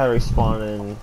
Try to respawn in.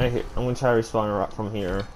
I I'm gonna try to respawn right from here.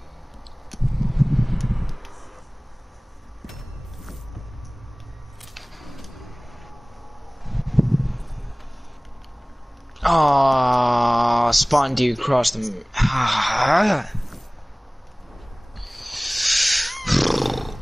Ah, spawned you across the. Ah.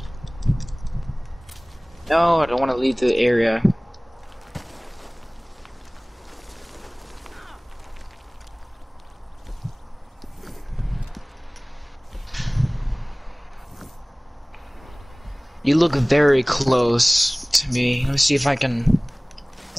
No, I don't want to leave the area. You look very close to me. Let me see if I can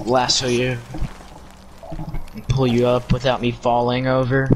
lasso you and pull you up without me falling over.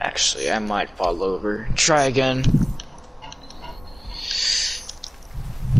Actually, I might fall over. Try again.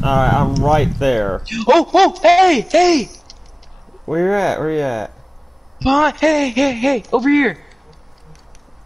Alright, I'm right there. Oh, oh, hey, hey! Where you at? Where you at? Bye, hey, hey, hey, over here.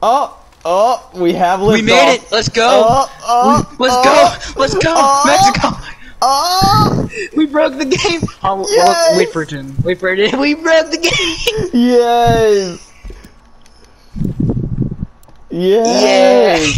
Oh! Oh! We have We made off. it. Let's go. Oh! Oh! Let's oh, go. Let's go. oh, Mexico. Oh! We broke the game. Oh, Yes. well, wait for it. to- Wait for it. We broke the game. Yes! Yes!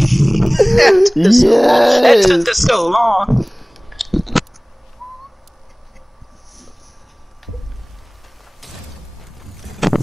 that, took us so long. that took us so long.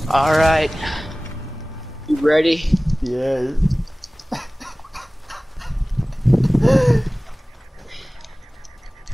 All right. You ready? Yes.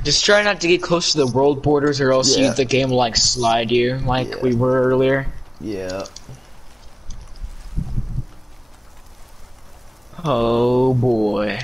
Just try not to get close to the world borders, or else Yeah. you, the game will like slide you, like Yeah. we were earlier. Yeah. Oh boy.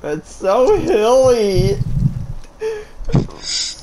That's so hilly.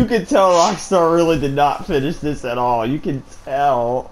You can tell Rockstar really did not finish this at all. You can tell.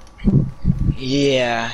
Yeah.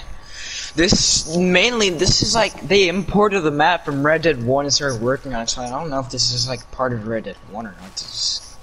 This mainly this is like they imported the map from Red Dead One and started working on it. So I don't know if this is like part of Red Dead One or not. It's,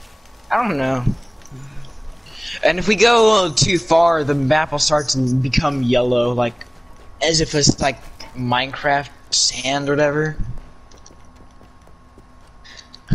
I don't know. And if we go too far, the map will start to become yellow, like as if it's like Minecraft sand or whatever.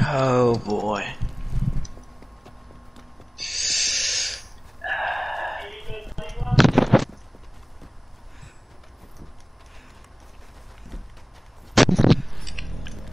Oh boy.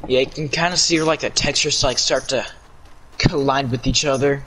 Yeah, you can kind of see like the textures like start to collide with each other.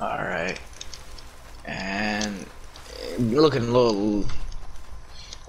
All right, and looking a little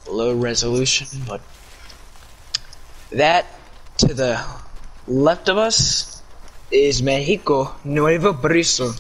low resolution, but that to the left of us is Mexico Nuevo Paraiso.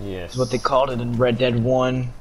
Yes. Is what they called it in Red Dead 1.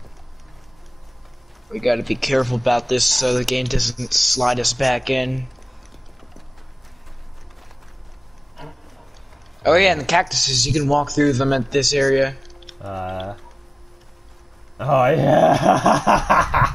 We gotta be careful about this so the game doesn't slide us back in. Oh yeah, and the cactuses, you can walk through them at this area. Uh. Oh yeah.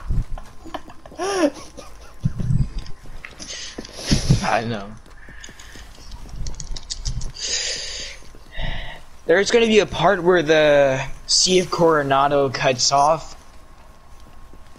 I know. There's gonna be a part where the Sea of Coronado cuts off.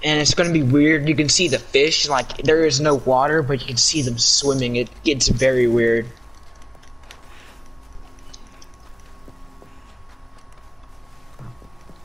And it's gonna be weird. You can see the fish, like there is no water, but you can see them swimming. It gets very weird.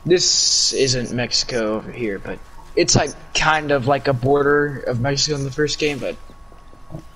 This isn't Mexico over here, but it's like kind of like a border of Mexico in the first game, but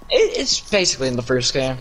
it, it's basically in the first game.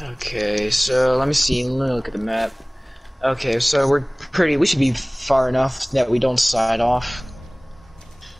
Okay, so let me see. Let me look at the map. Okay, so we're pretty. We should be far enough that we don't side off.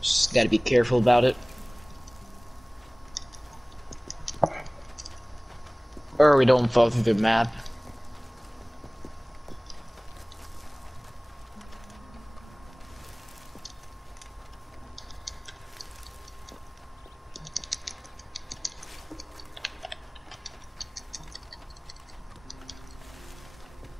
Just gotta be careful about it. Or we don't fall through the map.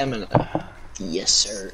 stamina. Yes, sir.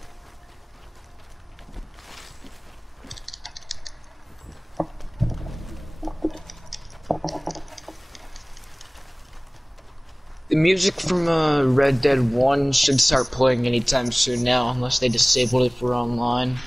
The music from uh, Red Dead 1 should start playing anytime soon now, unless they disabled it for online.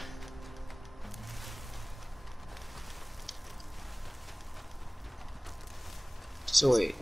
So wait.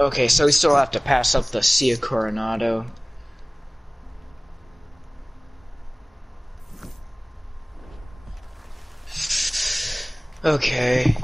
Okay, so we still have to pass up the Sea Coronado. Okay.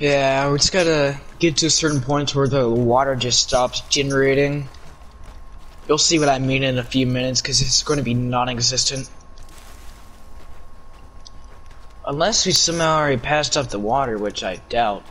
Yeah, we just gotta get to a certain point where the water just stops generating. You'll see what I mean in a few minutes, because it's going to be non-existent. Unless we somehow already passed up the water, which I doubt.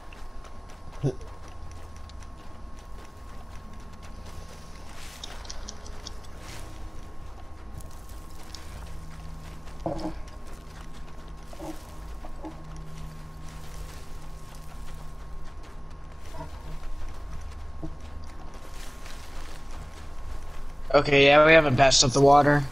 Okay, yeah, we haven't passed up the water.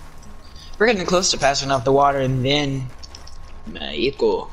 We're getting close to passing up the water, and then... Uh, my Mexico.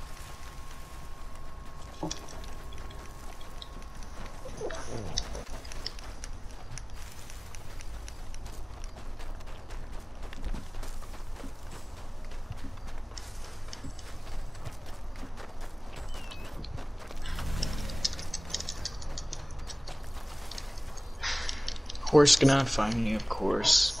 Horse cannot find me, of course.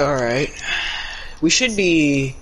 Alright. We should be...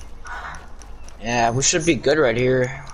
Yeah, we should be good right here.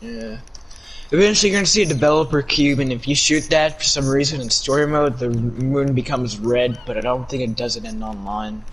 Yeah. Eventually you're gonna see a developer cube, and if you shoot that for some reason in story mode, the moon becomes red, but I don't think it does it in online.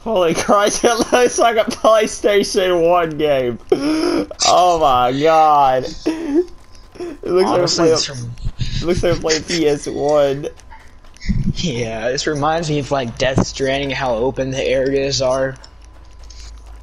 Holy Christ, it looks like a PlayStation 1 game. Oh my god. It looks Honestly, like I'm playing, looks like I'm playing PS1. yeah, this reminds me of like Death Stranding, how open the areas are.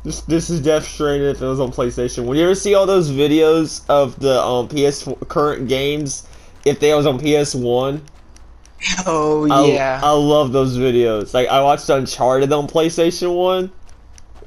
This, this is Death Stranding if it was on PlayStation. When you ever see all those videos of the um, PS current games, if they was on PS1, Oh I, yeah. I love those videos. Like I watched Uncharted on PlayStation One,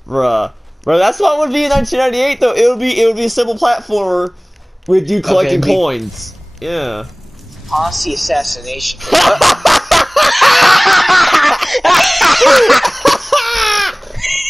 bruh, bro. That's what would be in 1998 though. It would be it would be a simple platformer with you collecting we- coins. Yeah. Posse assassination.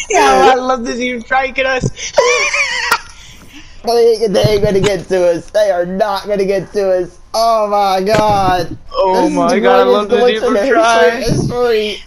yeah, I love this. You're striking us. They ain't, gonna get to us. They are not gonna get to us. Oh my god. Oh This is my the god, I greatest love the glitch in deeper try. history.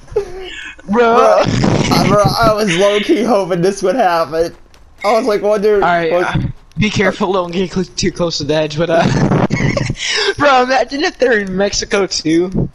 Bro. Bruh, bro, I was low key hoping this would happen. I was like, wonder. Alright, what- be careful, don't get too close to the edge, but uh... Bro, imagine if they're in Mexico too.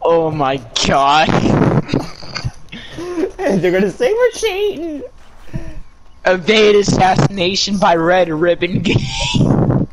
Oh my god. they're gonna say we're cheating. Evade assassination by Red Ribbon Gang.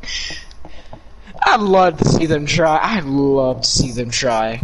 I'd love to see them try. I'd love to see them try.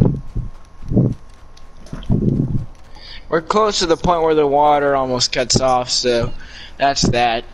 We're close to the point where the water almost cuts off, so that's that.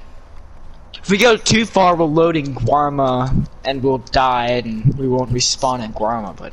If we go too far, we'll load in Guarma and we'll die and we won't respawn in Guarma, but.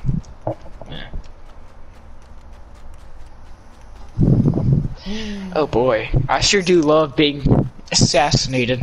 Oh boy, I sure do love being assassinated.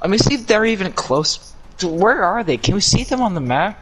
Let me see if they're even close. Where are they? Can we see them on the map?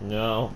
No.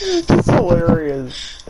It's hilarious.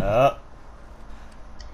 Uh,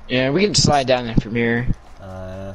Yeah, we can slide down there from here. uh.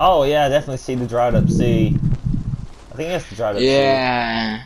Oh yeah, definitely see the dried up sea. I think that's the dried up sea. Yeah.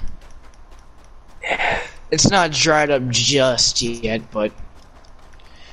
It's not dried up just yet, but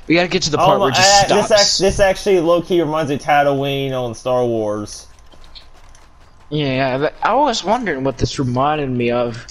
we gotta get to the part Oh where it just uh, this, stops. act, this actually low key reminds me of Tatooine on Star Wars. Yeah, yeah, but I was wondering what this reminded me of.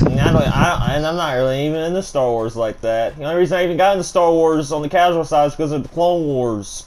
And, I don't, I, and I'm not really even into Star Wars like that. The only reason I even got into Star Wars on the casual side is because of the Clone Wars.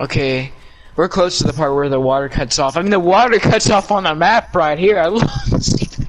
Okay, we're close to the part where the water cuts off. I mean, the water cuts off on the map right here. I love to see them.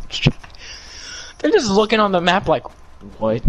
They're just looking on the map like, what?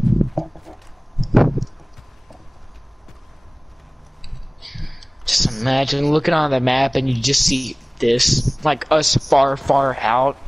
Imagine looking on the map and you just see this, like us far, far out.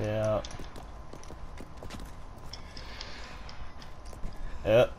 Yeah. Yep.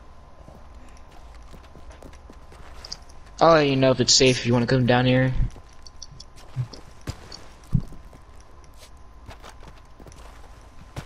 I'll let you know if it's safe if you want to come down here.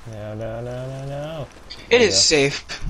No, no, no, no, no. It is safe.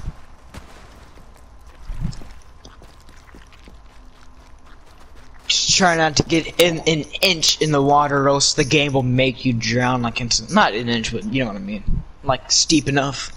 Try not to get in an inch in the water, or else the game will make you drown like. Not an inch, but you know what I mean. Like steep enough.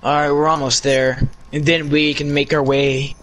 Alright, we're almost there. And then we can make our way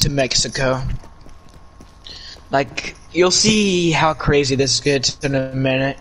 to Mexico. Like, you'll see how crazy this gets in a minute.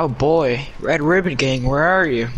Oh boy, Red Ribbon Gang, where are you?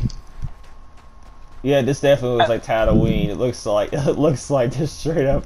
Yeah, this definitely looks like Tatooine. It looks like it looks like just straight up.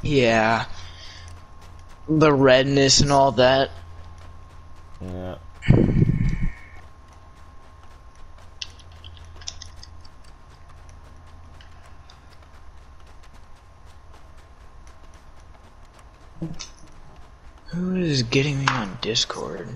Yeah. The redness and all that. yeah. Who is getting me on Discord?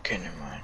Okay, never mind.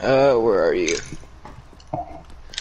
Uh, where are you?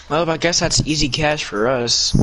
Well, I guess that's easy cash for us.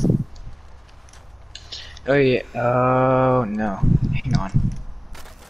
Oh yeah. Oh no. Hang on.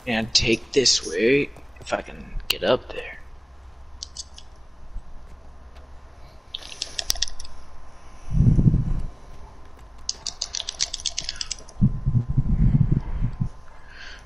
And take this way if I can get up there.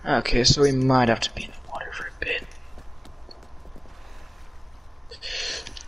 Okay, so we might have to be in the water for a bit.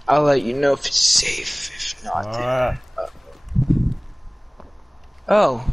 I'll let you know if it's safe. If not, then- Alright. Oh.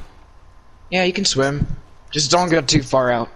Yeah, you can swim. Just don't go too far out.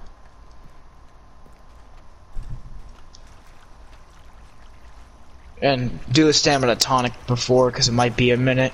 And do a stamina tonic before, because it might be a minute.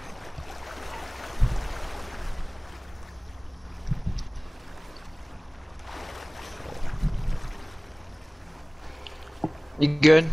You good?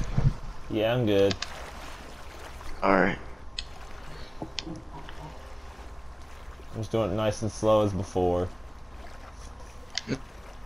Yeah, I'm good. Alright. I'm just doing it nice and slow as before.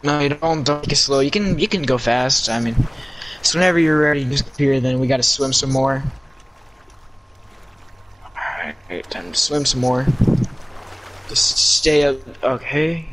No, you don't, don't take it slow. You can you can go fast. I mean, so whenever you're ready to disappear, then we gotta swim some more. Alright, time to swim some more. Just stay up. Okay.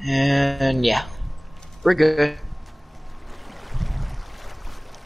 And yeah, we're good.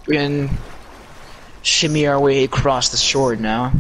We can shimmy our way across the shore now.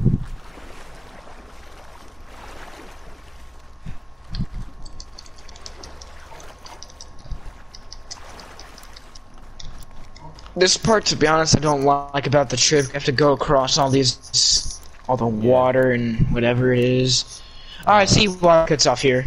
This part, to be honest, I don't like about the trip. You have to go across all these, all the water and whatever it is. Oh, I see water cuts off here.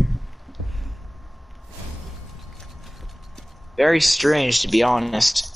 Very strange, to be honest.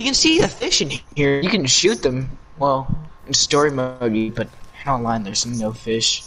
You can see the fish in here. You can shoot them. Well, in story mode, but online there's no fish.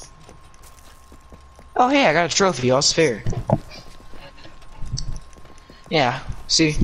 Oh, hey, I got a trophy. All's fair. Yeah, see?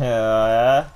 Yeah.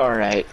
Alright.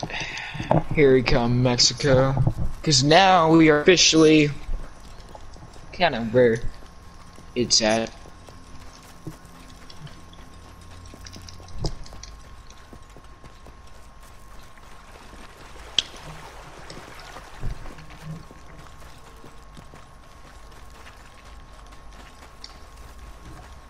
Here we come, Mexico. Because now we are officially kind of where it's at.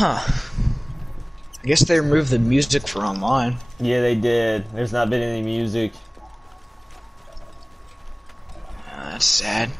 Huh. I guess they removed the music for online. Yeah, they did. There's not been any music. Uh, that's sad.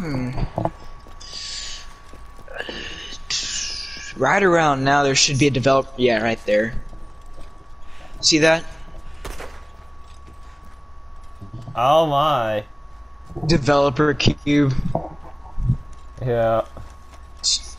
Hmm. Right around now, there should be a develop. Yeah, right there. See that? Oh my. Developer cube. Yeah.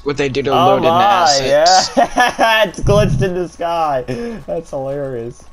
What they do to Oh load in my, assets. yeah. it's glitched in the sky. That's hilarious.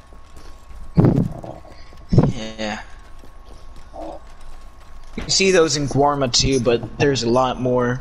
Yeah. You see those in Guarma too, but there's a lot more.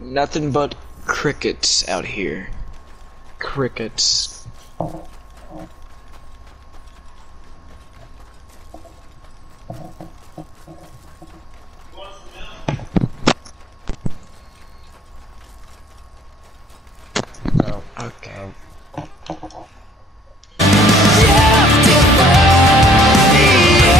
Nothing but crickets out here. Crickets.